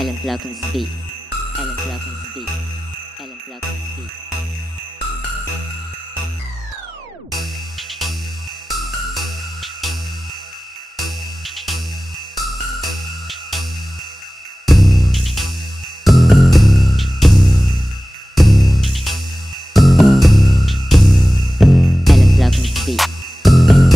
Ellen Blackens B. Ellen Blackens B. Ellen Blackens B.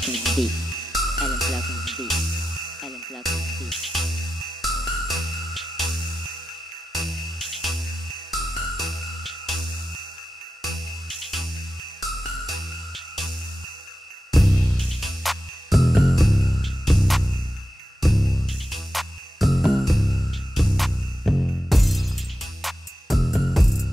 2008